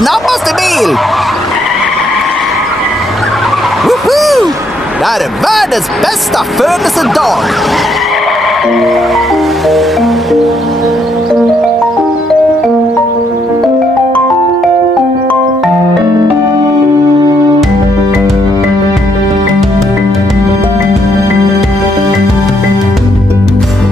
snabbaste bil! Woho! Det här är världens bästa födelsedag!